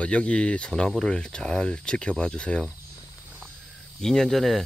어, 여기 소나무를 잘 지켜봐 주세요. 2년 전에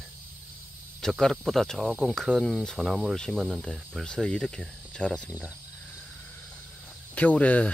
젓가락보다 조금 큰 소나무를 심었는데 벌써 이렇게 자랐습니다. 겨울에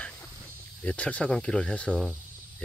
철사 감기를 해서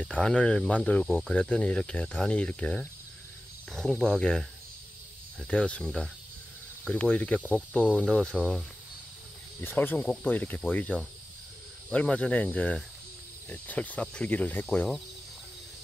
단을 만들고 그랬더니 이렇게 단이 이렇게 풍부하게 되었습니다. 그리고 이렇게 곡도 넣어서 이 솔순 곡도 이렇게 보이죠. 얼마 전에 이제 철사 풀기를 했고요.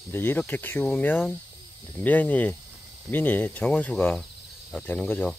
이제 이렇게 키우면 미니 미니 정원수가 되는 거죠.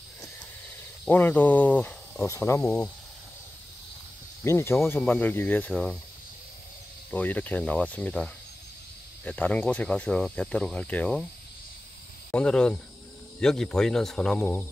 오늘도 어, 소나무 미니 정원수 만들기 위해서 또 이렇게 나왔습니다. 네, 다른 곳에 가서 뵙도록 할게요. 오늘은 여기 보이는 소나무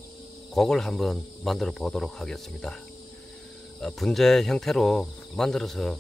곡을 한번 만들어 보도록 하겠습니다. 어, 분재 형태로 만들어서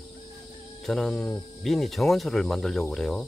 저는 미니 정원수를 만들려고 그래요.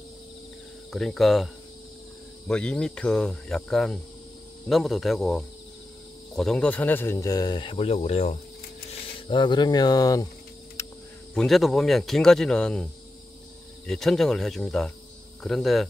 그러니까 뭐 2m 약간 넘어도 되고 그 정도 선에서 이제 해보려고 그래요. 아, 그러면 분재도 보면 긴 가지는 천정을 해줍니다. 그런데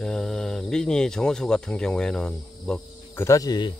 어, 미니 정원수 같은 경우에는 뭐 그다지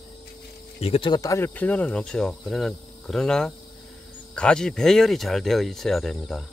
이것저것 따질 필요는 없어요. 그러나 그러나 가지 배열이 잘 되어 있어야 됩니다.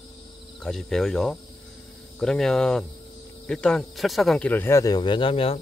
가지 배열요. 그러면 일단 철사 감기를 해야 돼요. 왜냐면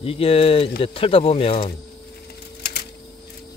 이게 이제 털다 보면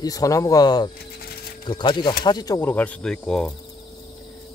이 소나무가 그 가지가 하지 쪽으로 갈 수도 있고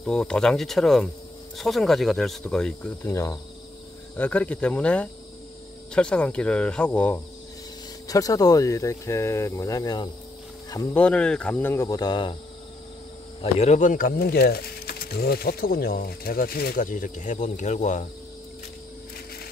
또 도장지처럼 소선가지가 될 수도 있거든요. 어, 그렇기 때문에 철사 감기를 하고 철사도 이렇게 뭐냐면 한 번을 감는 것보다 아, 여러 번 감는 게 더 좋더군요. 제가 지금까지 이렇게 해본 결과.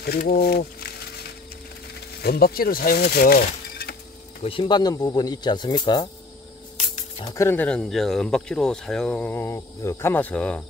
그리고 은박지를 사용해서 그 힘 받는 부분 있지 않습니까? 아, 그런 데는 이제 은박지로 사용, 어, 감아서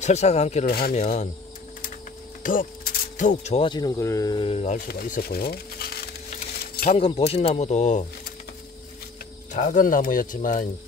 철사 감기를 하면 더욱, 더욱 좋아지는 걸 알 수가 있었고요. 방금 보신 나무도 작은 나무였지만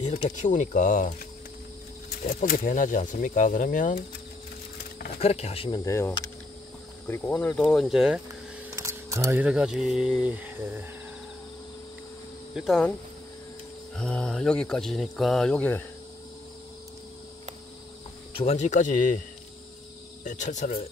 이렇게 키우니까 예쁘게 변하지 않습니까? 그러면 그렇게 하시면 돼요. 그리고 오늘도 이제 아, 여러 가지 일단 아, 여기까지니까 여기 주간지까지 철사를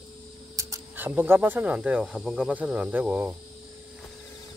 한 번 감아서는 안 돼요. 한 번 감아서는 안 되고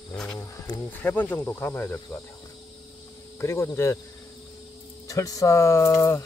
어, 세번 정도 감아야 될 것 같아요. 그리고 이제 철사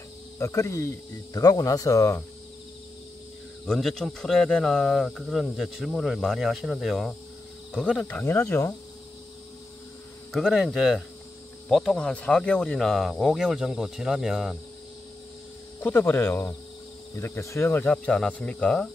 글이 들어가고 나서 언제쯤 풀어야 되나 그런 이제 질문을 많이 하시는데요. 그거는 당연하죠. 그거는 이제 보통 한 4개월이나 5개월 정도 지나면 굳어버려요. 이렇게 수영을 잡지 않았습니까?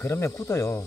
그러면 굳어요.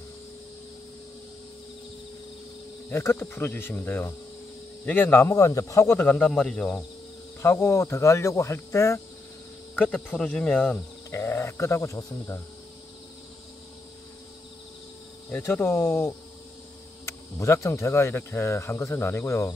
예, 그때 풀어주시면 돼요. 이게 나무가 이제 파고 들어간단 말이죠. 파고 들어가려고 할 때 그때 풀어주면 깨끗하고 좋습니다. 예, 저도 무작정 제가 이렇게 한 것은 아니고요.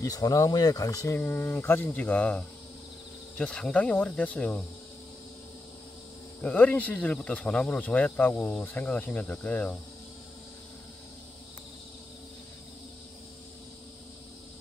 이 소나무에 관심 가진 지가 저 상당히 오래됐어요. 그 어린 시절부터 소나무를 좋아했다고 생각하시면 될 거예요.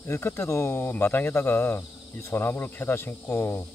예, 그때도 마당에다가 이 소나무를 캐다 심고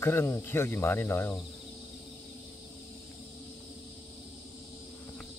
그런 기억이 많이 나요.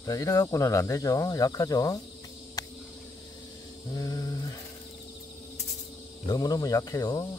자, 이래 갖고는 안 되죠. 약하죠. 음, 너무너무 약해요.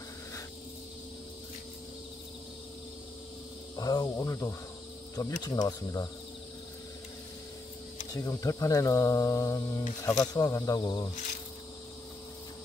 아유, 오늘도 좀 일찍 나왔습니다. 지금 들판에는 사과 수확한다고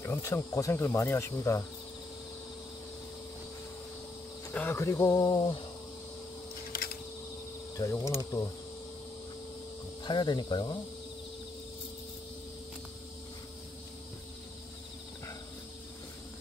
엄청 고생들 많이 하십니다. 아, 그리고, 자, 요거는 또 파야 되니까요.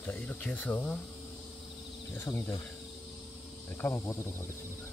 자, 이렇게 해서 계속 이제 감아 보도록 하겠습니다.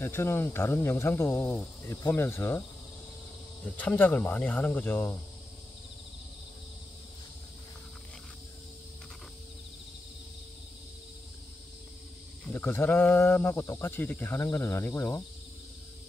네, 저는 다른 영상도 보면서 참작을 많이 하는 거죠. 이제 그 사람하고 똑같이 이렇게 하는 거는 아니고요.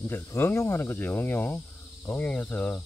이제 응용하는 거죠, 응용. 응용해서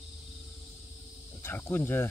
자꾸 이제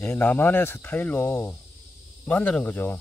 예, 나만의 스타일로 만드는 거죠.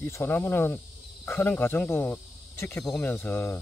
이 소나무는 크는 과정도 지켜보면서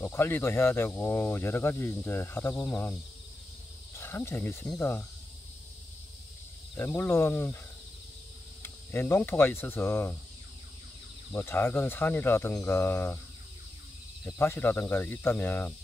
또 관리도 해야 되고 여러 가지 이제 하다 보면 참 재밌습니다. 예, 물론 예, 농토가 있어서 뭐 작은 산이라든가 예, 밭이라든가 있다면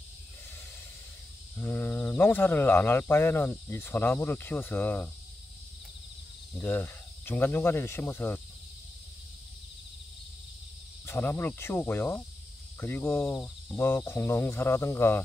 음, 농사를 안 할 바에는 이 소나무를 키워서 이제 중간중간에 심어서 소나무를 키우고요. 그리고 뭐 콩농사라든가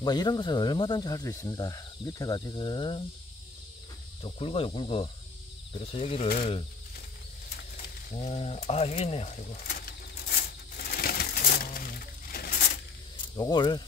뭐 이런 것은 얼마든지 할 수 있습니다. 밑에가 지금 좀 굵어요, 굵어. 그래서 여기를 어, 아 여기 있네요, 이거. 음, 요걸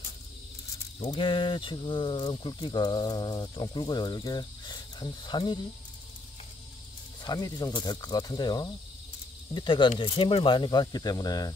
요게 지금 굵기가 좀 굵어요. 요게 한 3mm? 3mm 정도 될 것 같은데요. 밑에가 이제 힘을 많이 받기 때문에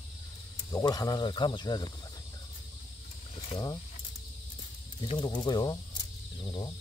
요걸 하나를 감아 줘야 될 것 같습니다. 그래서 이 정도 굵어요. 이 정도.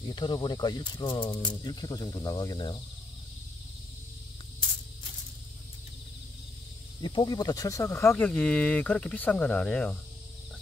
이게 털어보니까 1kg, 1kg 정도 나가겠네요. 이 보기보다 철사가 가격이 그렇게 비싼 건 아니에요.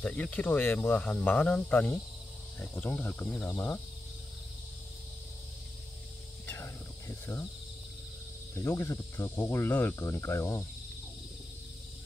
자, 1kg에 뭐 한 만원 단위? 네, 그 정도 할 겁니다, 아마. 자, 이렇게 해서. 자, 여기서부터 그걸 넣을 거니까요.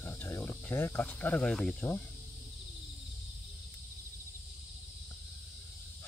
자, 자, 요렇게 같이 따라가야 되겠죠?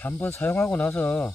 한번 사용하고 나서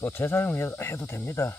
또 재사용해도 됩니다.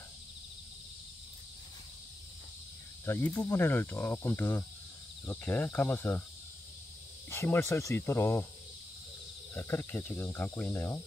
자, 이 부분에를 조금 더 이렇게 감아서 힘을 쓸 수 있도록 자, 그렇게 지금 감고 있네요.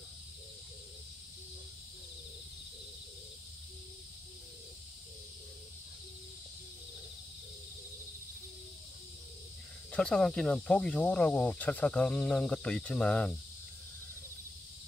철사 감기는 보기 좋으라고 철사 감는 것도 있지만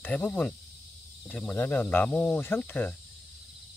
대부분 이제 뭐냐면 나무 형태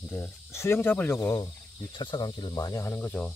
이제 수영 잡으려고 이 철사 감기를 많이 하는 거죠.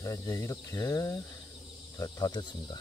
자 이제 이렇게 자, 다 됐습니다.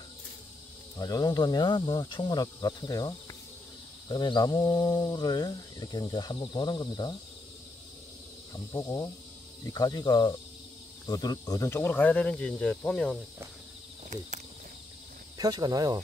아, 요 정도면 뭐 충분할 것 같은데요. 그러면 나무를 이렇게 이제 한번 보는 겁니다. 한번 보고 이 가지가 어느, 어느 쪽으로 가야 되는지 이제 보면 이 표시가 나요.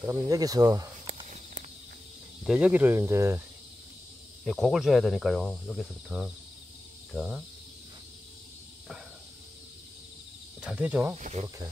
그럼 여기서 이제 여기를 이제 곡을 줘야 되니까요. 여기서부터 자. 잘 되죠? 이렇게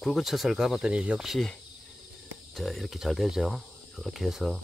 굵은 쳤을 감았더니 역시 자 이렇게 잘 되죠? 이렇게 해서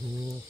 음,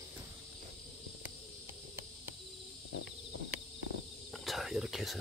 자 이렇게 해서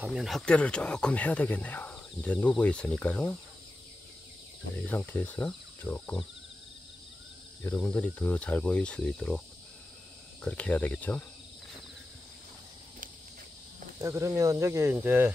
화면 확대를 조금 해야 되겠네요. 이제 누워 있으니까요. 자, 이 상태에서 조금 여러분들이 더 잘 보일 수 있도록 그렇게 해야 되겠죠? 자, 그러면 여기 이제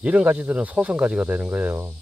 이런 가지들은 소선 가지가 되는 거예요.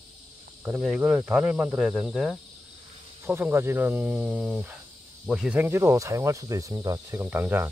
그러면 이걸 단을 만들어야 되는데 소선 가지는 뭐 희생지로 사용할 수도 있습니다. 지금 당장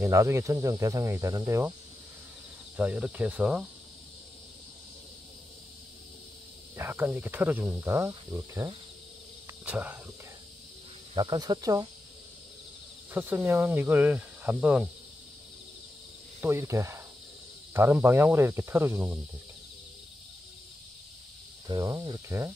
예, 나중에 전정 대상이 되는데요. 자 이렇게 해서 약간 이렇게 털어줍니다. 이렇게 자 이렇게 약간 섰죠. 섰으면 이걸 한번 또 이렇게 다른 방향으로 이렇게 털어주는 겁니다. 이렇게. 저요, 이렇게.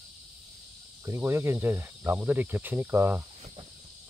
그리고 여기 이제 나무들이 겹치니까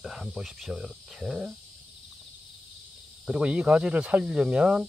한번 보십시오. 이렇게. 그리고 이 가지를 살리려면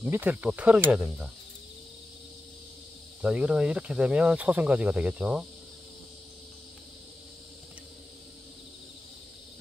밑에를 또 털어줘야 됩니다. 자, 이거는 이렇게 되면 소선가지가 되겠죠.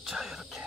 자, 이렇게.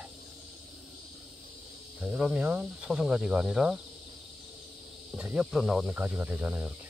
자, 이러면 소선가지가 아니라 이제 옆으로 나오는 가지가 되잖아요, 이렇게.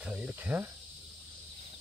자, 이렇게.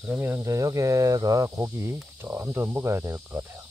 그러면 이제 여기가 고기 좀 더 먹어야 될 것 같아요.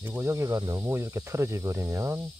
그리고 여기가 너무 이렇게 틀어지 버리면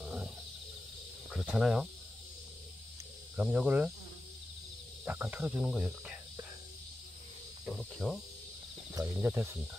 어, 그렇잖아요. 그럼 이거를 약간 틀어주는 거예요. 이렇게. 이렇게요. 자, 이제 됐습니다.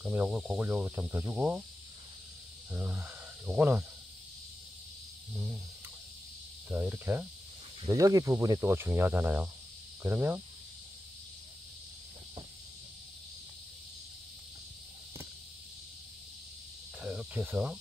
그럼 요거, 고걸 요거 좀 더 주고, 어, 요거는, 음, 자, 이렇게. 근데 여기 부분이 또 중요하잖아요. 그러면, 자, 이렇게 해서,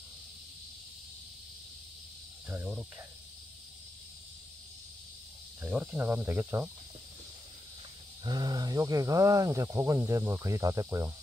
자, 요렇게. 자, 요렇게 나가면 되겠죠? 아, 여기가 이제 곡은 이제 뭐 거의 다 됐고요.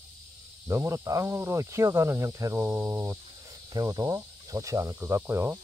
너무로 땅으로 기어가는 형태로 되어도 좋지 않을 것 같고요.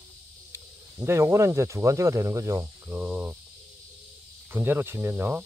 이제 요거는 이제 주관제가 되는 거죠. 그, 분재로 치면요.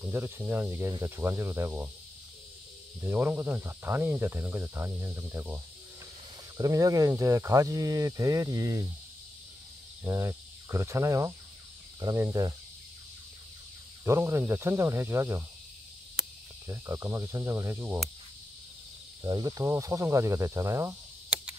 분재로 치면 이게 이제 주관제로 되고, 이제 요런 것은 다 단이 이제 되는 거죠. 단이 형성되고. 그러면 여기 이제 가지 배열이, 예, 그렇잖아요. 그러면 이제 요런 거는 이제 천정을 해줘야죠. 이렇게 깔끔하게 천정을 해주고. 자, 이것도 소선가지가 됐잖아요.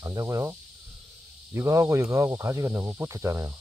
안 되고요. 이거하고 이거하고 가지가 너무 붙었잖아요.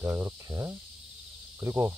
자, 요렇게. 그리고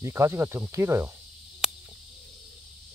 이 가지가 좀 길어요.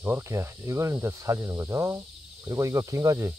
요렇게. 이걸 이제 살리는 거죠. 그리고 이거 긴 가지.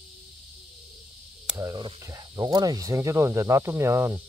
자, 요렇게. 요거는 희생지로 이제 놔두면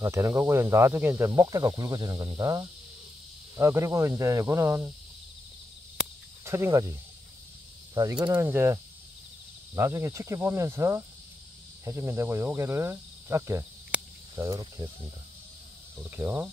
어, 되는 거고요. 나중에 이제 목대가 굵어지는 겁니다. 아, 그리고 이제 이거는 처진 가지. 자, 이거는 이제 나중에 지켜보면서 해주면 되고, 요게를 작게. 자, 요렇게 했습니다. 요렇게요.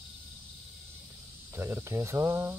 자, 이렇게 해서,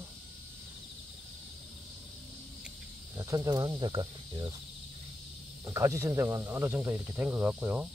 자, 천정은 이제, 가, 예, 가지 천정은 어느 정도 이렇게 된 것 같고요.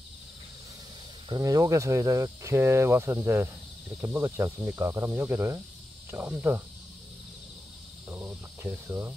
그러면 여기서 이렇게 와서 이제 이렇게 먹었지 않습니까? 그러면 여기를 좀 더 이렇게 해서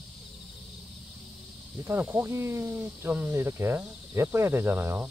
일단은 고기 좀 이렇게 예뻐야 되잖아요.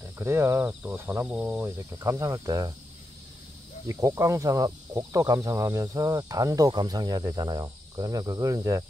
네, 그래야 또 소나무 이렇게 감상할 때 이 곡 감상, 곡도 감상하면서 단도 감상해야 되잖아요. 그러면 그걸 이제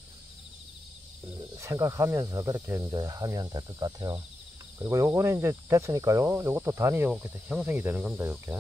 생각하면서 그렇게 이제 하면 될 것 같아요. 그리고 요거는 이제 됐으니까요. 요것도 단이 이렇게 형성이 되는 겁니다. 이렇게.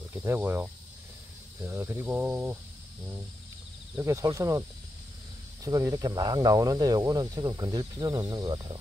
이렇게 되고요. 자, 그리고, 음, 여기 솔수는 지금 이렇게 막 나오는데 요거는 지금 건들 필요는 없는 것 같아요.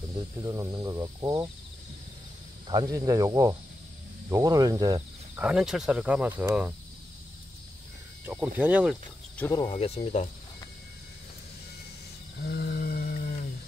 건들 필요는 없는 것 같고, 단지 이제 요거, 요거를 이제 가는 철사를 감아서 조금 변형을 주도록 하겠습니다. 음,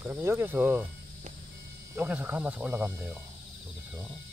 그러면 여기서 여기서 감아서 올라가면 돼요. 여기서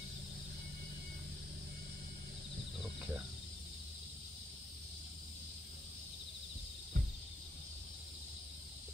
이렇게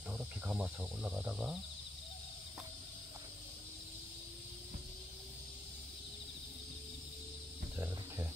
이렇게 감아서 올라가다가 자 이렇게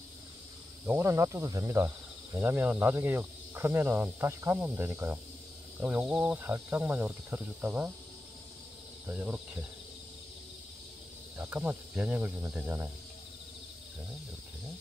요거는 놔둬도 됩니다. 왜냐면 나중에 크면은 다시 감으면 되니까요. 그리고 요거 살짝만 이렇게 털어줬다가 자, 이렇게 약간만 변형을 주면 되잖아요. 네, 이렇게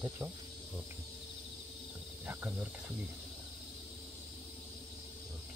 됐죠? 이렇게 약간 이렇게 숙이겠습니다. 이렇게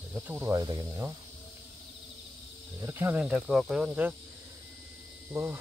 자, 이쪽으로 가야 되겠네요. 자, 이렇게 하면 될 것 같고요. 이제 뭐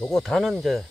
요거 단은 이제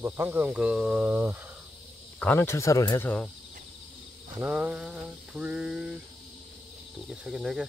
뭐 방금 그 가는 철사를 해서 하나 둘두개세개네개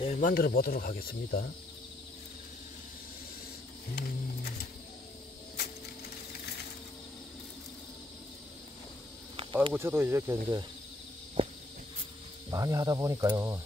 예, 만들어 보도록 하겠습니다 음. 아이고 저도 이렇게 이제 많이 하다 보니까요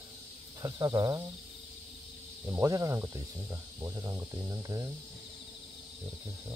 철사가 모자라는 것도 있습니다. 모자라는 것도 있는데 이렇게 해서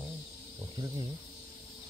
좀 길기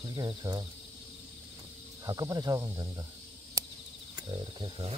길게 해서 한꺼번에 잡으면 됩니다. 네, 이렇게 해서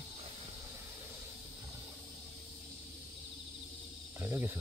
자, 여기서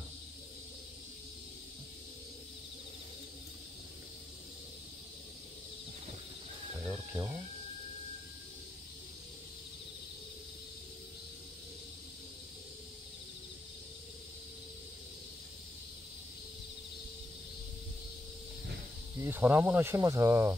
자, 이렇게요. 소나무는 심어서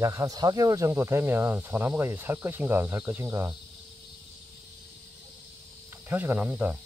약 한 4개월 정도 되면 소나무가 이살 것인가 안 살 것인가 표시가 납니다.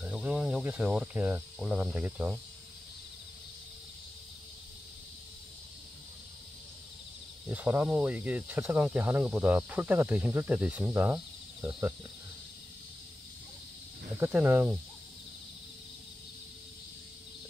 자, 요거는 여기서 이렇게 올라가면 되겠죠. 이 소나무 이게 철사가 함께 하는 것보다 풀 때가 더 힘들 때도 있습니다. 그때는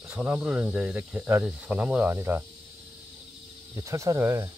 소나무를 이제 이렇게 아니 소나무가 아니라 이 철사를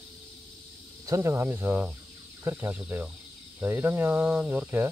전정하면서 그렇게 하셔도 돼요. 자, 이러면 이렇게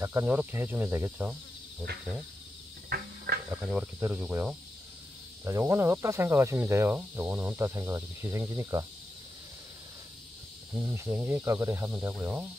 약간 이렇게 해주면 되겠죠. 이렇게 약간 이렇게 들어주고요. 자, 요거는 없다 생각하시면 돼요. 요거는 없다 생각하시고 희생지니까. 음, 희생지니까 그래 하면 되고요.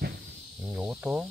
음, 요것도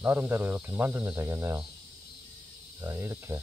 나름대로 이렇게 만들면 되겠네요. 자, 이렇게.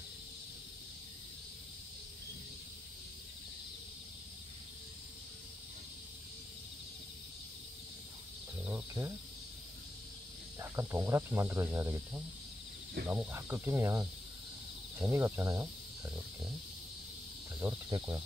자, 이렇게 약간 동그랗게 만들어줘야 되겠죠? 나무가 확 꺾이면 재미가 없잖아요. 자, 이렇게. 자, 이렇게 됐고요.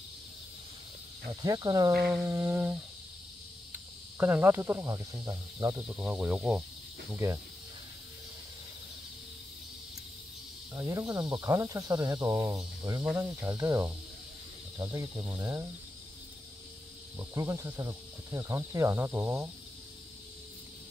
자, 뒤에 거는 그냥 놔두도록 하겠습니다. 놔두도록 하고, 요거 두 개. 아, 이런 거는 뭐 가는 철사를 해도 얼마나 잘 돼요. 잘 되기 때문에 뭐 굵은 철사를 구태에 감지 않아도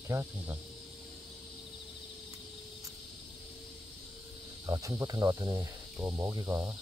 괜찮습니다. 아침부터 나왔더니 또 모기가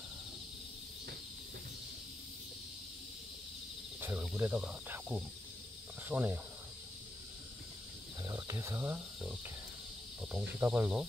제 얼굴에다가 자꾸 쏘네요. 자, 이렇게 해서 이렇게 또 동시다발로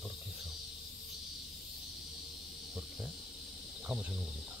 이렇게 해서 이렇게 감아주는 겁니다.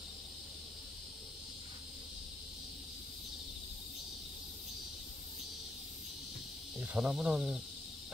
이 소나무는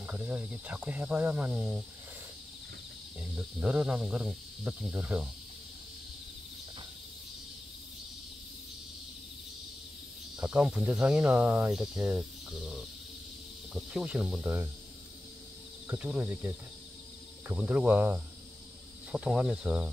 그래요. 이게 자꾸 해봐야만이 늘어나는 그런 느낌 들어요. 가까운 분재상이나 이렇게 그, 그 키우시는 분들 그쪽으로 이렇게 그분들과 소통하면서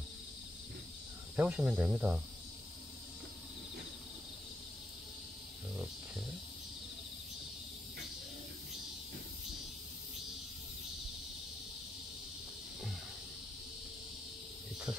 배우시면 됩니다. 이렇게.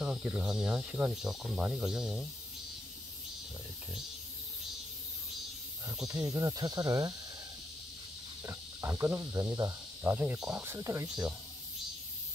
이 철사감기를 하면 시간이 조금 많이 걸려요. 자, 이렇게. 아, 구태 이거는 철사를 안 끊어도 됩니다. 나중에 꼭쓸 때가 있어요.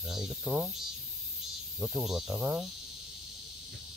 자, 이것도 이쪽으로 왔다가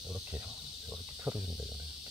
이렇게요. 이렇게 틀어주면 되잖아요. 이렇게.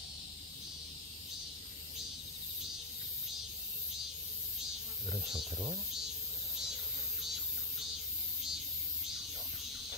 이런 형태로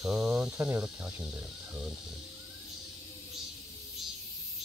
천천히 이렇게 하시면 돼요. 천천히.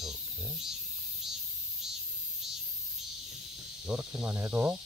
이렇게. 이렇게만 해도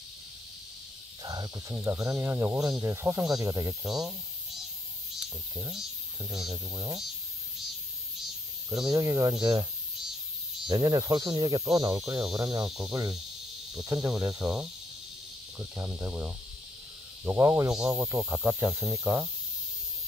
잘 굳습니다. 그러면 요거는 이제 소선가지가 되겠죠. 이렇게 전정을 해주고요. 그러면 여기가 이제 내년에 설순이 여기 또 나올 거예요. 그러면 그걸 또 전정을 해서 그렇게 하면 되고요. 요거하고 요거하고 또 가깝지 않습니까?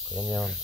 그러면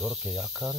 요렇게 약간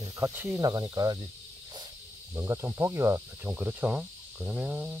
예, 같이 나가니까 뭔가 좀 보기가 좀 그렇죠? 그러면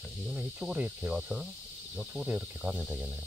자, 이거는 이쪽으로 이렇게 와서 이쪽으로 이렇게 가면 되겠네요.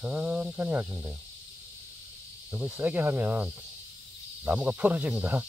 천천히 하시면 돼요. 너무 세게 하면 나무가 풀어집니다.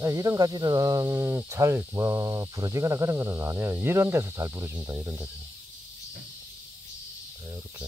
아, 이런 가지는 잘, 뭐, 부러지거나 그런 거는 아니에요. 이런 데서 잘 부러집니다. 이런 데서. 네, 이렇게.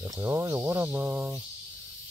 됐고요. 요거는 뭐,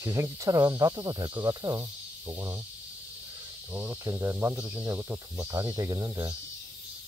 지생지처럼 놔둬도 될 것 같아요. 요거는. 요렇게 이제 만들어주면 이것도 뭐 단이 되겠는데,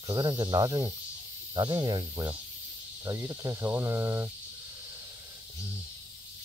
그거는 이제 나중, 나중 이야기고요. 자, 이렇게 해서 오늘, 음,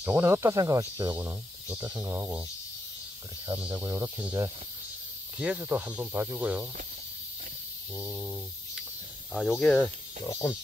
요거는 없다 생각하십시오. 요거는. 없다 생각하고, 그렇게 하면 되고, 요렇게 이제, 뒤에서도 한번 봐주고요. 음, 아, 요게 조금,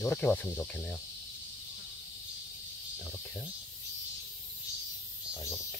요렇게 왔으면 좋겠네요. 이렇게 아 이렇게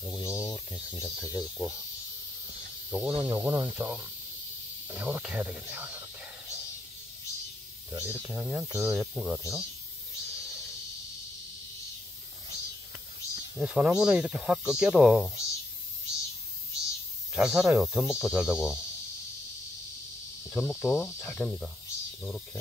그리고 요렇게 했으면 되- 되겠고 요거는 요거는 좀 요렇게 해야 되겠네요 요렇게 자 이렇게 하면 더 예쁜 것 같아요. 이 소나무는 이렇게 확 꺾여도 잘 살아요. 전목도 잘 되고. 전목도 잘 됩니다. 요렇게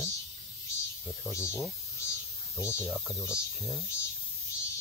이렇게 해가지고 요것도 약간 요렇게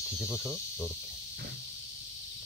뒤집어서 요렇게.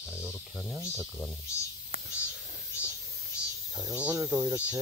자, 요렇게 하면 될 것 같네요. 자, 요- 오늘도 이렇게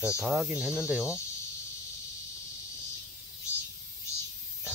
네, 다 하긴 했는데요.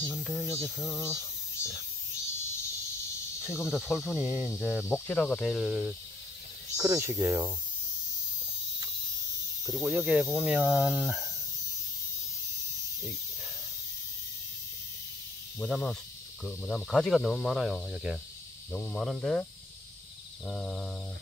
했는데 여기서 지금도 솔선이 이제 목질화가 될 그런 시기에요. 그리고 여기에 보면 이 뭐냐면 그 뭐냐면 가지가 너무 많아요 여기 너무 많은데 어,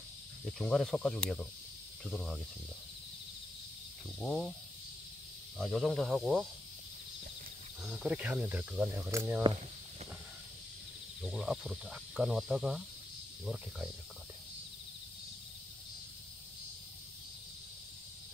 이 중간에 솎아주기에도 주도록 하겠습니다 주고 아 요정도 하고 아, 그렇게 하면 될 것 같네요 그러면 요걸 앞으로 약간 왔다가 요렇게 가야 될 것 같아요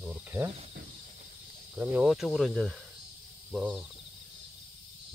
요렇게 그럼 요쪽으로 이제 뭐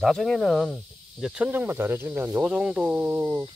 나중에는 이제 천정만 잘해주면 요 정도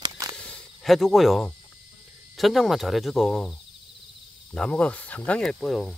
해두고요. 천정만 잘해줘도 나무가 상당히 예뻐요.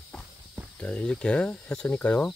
자, 이렇게 했으니까요.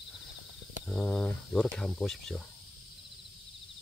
어, 요렇게 한번 보십시오.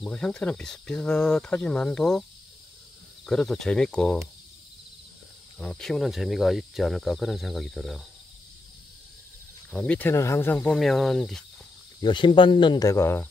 뭐 형태는 비슷비슷하지만도 그래도 재밌고 어, 키우는 재미가 있지 않을까 그런 생각이 들어요. 어, 밑에는 항상 보면 이거 힘 받는 데가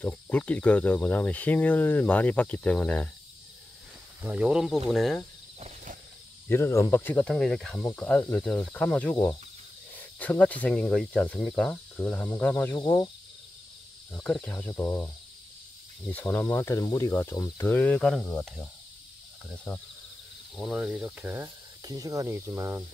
좀 굵기 그저 뭐냐면 힘을 많이 받기 때문에 아, 요런 부분에 이런 은박지 같은 거 이렇게 한번 감아주고 천같이 생긴 거 있지 않습니까? 그걸 한번 감아주고 어, 그렇게 하셔도 이 소나무한테는 무리가 좀 덜 가는 것 같아요. 그래서 오늘 이렇게 긴 시간이지만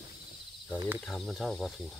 자, 이렇게 한번 잡아봤습니다.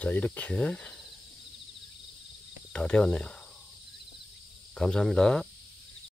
자 이렇게 다 되었네요. 감사합니다.